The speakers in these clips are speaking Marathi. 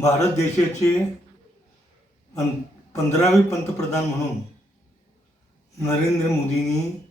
भारत देशाचे पं पंधरावे पंतप्रधान म्हणून नरेंद्र मोदींनी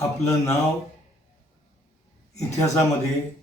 आपलं नाव इतिहासामध्ये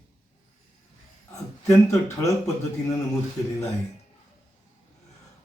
अत्यंत ठळक पद्धतीनं नमूद केलेलं आहे.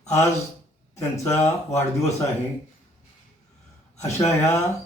आज त्यांचा वाढदिवस आहे. अशा ह्या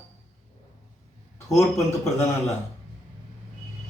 थोर पंतप्रधानाला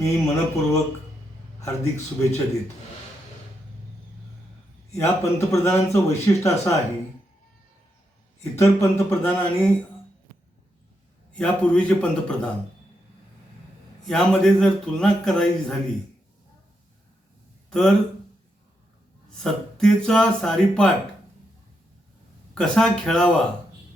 मी मनपूर्वक हार्दिक शुभेच्छा देतो. या पंतप्रधानांचं वैशिष्ट्य असं आहे इतर पंतप्रधान आणि यापूर्वीचे पंतप्रधान यामध्ये जर तुलना करायची झाली तर सत्तेचा सारीपाठ कसा खेळावा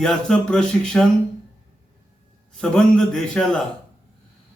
याचं प्रशिक्षण सबंध देशाला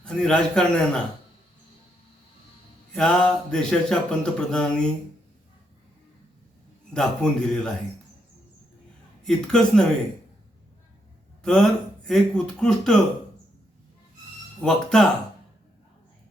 आणि राजकारण्यांना या देशाच्या पंतप्रधानांनी दाखवून दिलेलं आहे. इतकंच नव्हे तर एक उत्कृष्ट वक्ता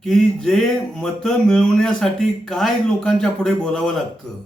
की जे मतं मिळवण्यासाठी काय लोकांच्या पुढे बोलावं लागतं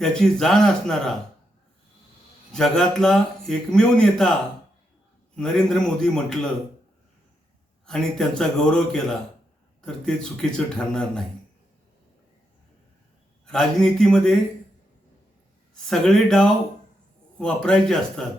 याची जाण असणारा जगातला एकमेव नेता नरेंद्र मोदी म्हटलं आणि त्यांचा गौरव केला. तर ते चुकीचं ठरणार नाही. राजनीतीमध्ये सगळे डाव वापरायचे असतात.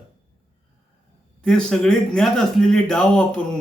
ते सगळे ज्ञात असलेले डाव वापरून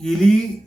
गेली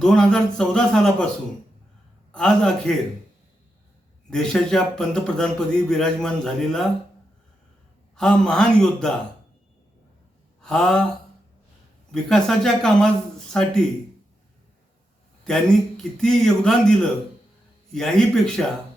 दोन हजार चौदा सालापासून आज अखेर देशाच्या पंतप्रधानपदी विराजमान झालेला हा महान योद्धा हा विकासाच्या कामासाठी त्यांनी किती योगदान दिलं याहीपेक्षा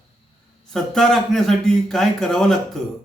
सत्ता राखण्यासाठी काय करावं लागतं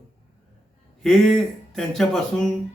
हे त्यांच्यापासून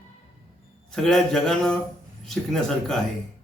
सगळ्या जगानं शिकण्यासारखं आहे.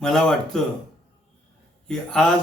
मला वाटतं की आज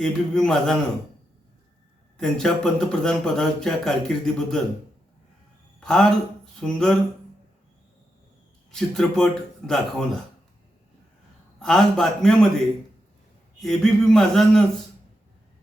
ए बी पी माझानं त्यांच्या पंतप्रधान पदाच्या कारकिर्दीबद्दल फार सुंदर चित्रपट दाखवला. आज बातम्यामध्ये ए बी पी माझानंच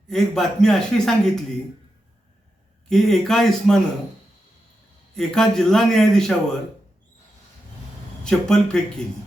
एक बातमी अशी सांगितली की एका इस्मानं एका जिल्हा न्यायाधीशावर चप्पल फेक केली.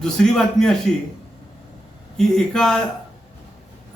दुसरी बातमी अशी की एका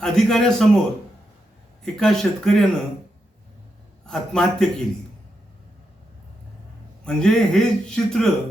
अधिकाऱ्यासमोर एका शेतकऱ्यानं आत्महत्या केली. म्हणजे हे चित्र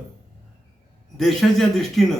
देशाच्या दृष्टीनं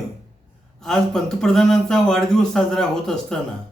आज पंतप्रधानांचा वाढदिवस साजरा होत असताना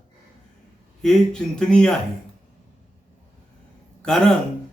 हे चिंतनीय आहे. कारण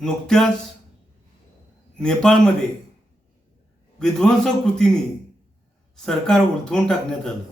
नुकत्याच नेपाळमध्ये विध्वंसक कृतीने सरकार उलथवून टाकण्यात आलं.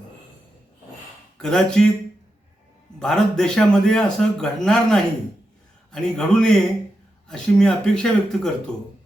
कदाचित भारत देशामध्ये असं घडणार नाही आणि घडू नये अशी मी अपेक्षा व्यक्त करतो.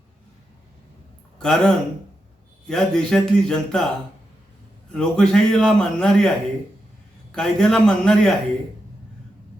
कारण या देशातली जनता लोकशाहीला मानणारी आहे कायद्याला मानणारी आहे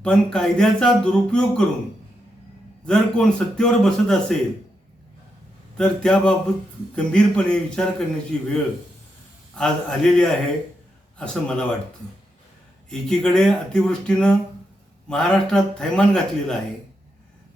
पण कायद्याचा दुरुपयोग करून जर कोण सत्तेवर बसत असेल तर त्याबाबत गंभीरपणे विचार करण्याची वेळ आज आलेली आहे असं मला वाटतं. एकीकडे अतिवृष्टीनं महाराष्ट्रात थैमान घातलेलं आहे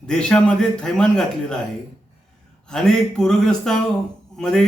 देशामध्ये थैमान घातलेलं आहे अनेक मध्ये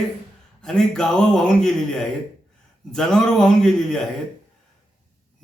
अनेक गावं वाहून गेलेली आहेत जनावरं वाहून गेलेली आहेत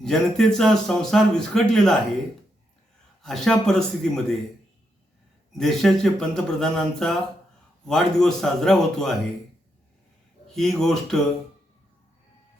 जनतेचा संसार विस्कटलेला आहे. अशा परिस्थितीमध्ये देशाचे पंतप्रधानांचा वाढदिवस साजरा होतो आहे. ही गोष्ट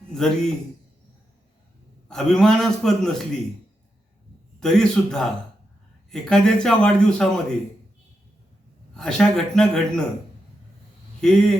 जरी अभिमानास्पद नसली तरीसुद्धा एखाद्याच्या वाढदिवसामध्ये अशा घटना घडणं हे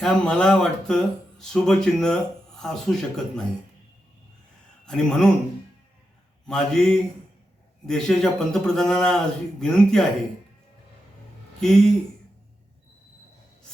ह्या मला वाटतं शुभचिन्ह असू शकत नाही. आणि म्हणून माझी देशाच्या पंतप्रधानांना अशी विनंती आहे की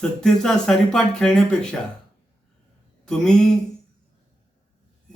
सत्तेचा सारीपाट खेळण्यापेक्षा तुम्ही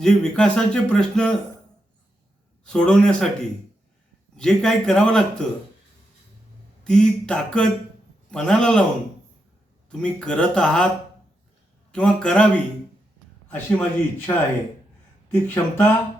जे विकासाचे प्रश्न सोडवण्यासाठी जे काही करावं लागतं ती ताकद मनाला लावून तुम्ही करत आहात किंवा करावी अशी माझी इच्छा आहे. ती क्षमता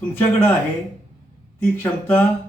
तुमच्याकडं आहे. ती क्षमता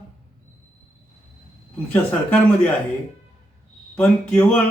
तुमच्या सरकारमध्ये आहे. पण केवळ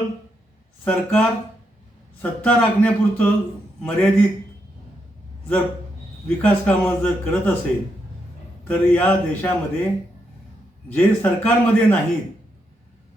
सरकार सत्ता राखण्यापुरतं मर्यादित जर विकास कामं जर करत असेल तर या देशामध्ये जे सरकारमध्ये नाहीत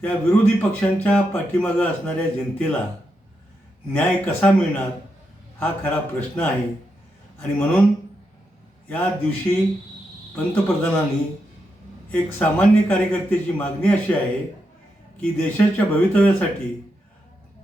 त्या विरोधी पक्षांच्या पाठीमागं असणाऱ्या जनतेला न्याय कसा मिळणार हा खरा प्रश्न आहे. आणि म्हणून या दिवशी पंतप्रधानांनी एक सामान्य कार्यकर्त्याची मागणी अशी आहे की देशाच्या भवितव्यासाठी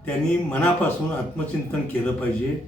त्यांनी मनापासून आत्मचिंतन केलं पाहिजे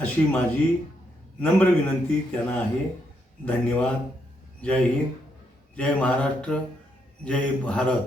अशी माझी नम्र विनंती त्यांना आहे. धन्यवाद. जय हिंद. जय महाराष्ट्र. जय भारत.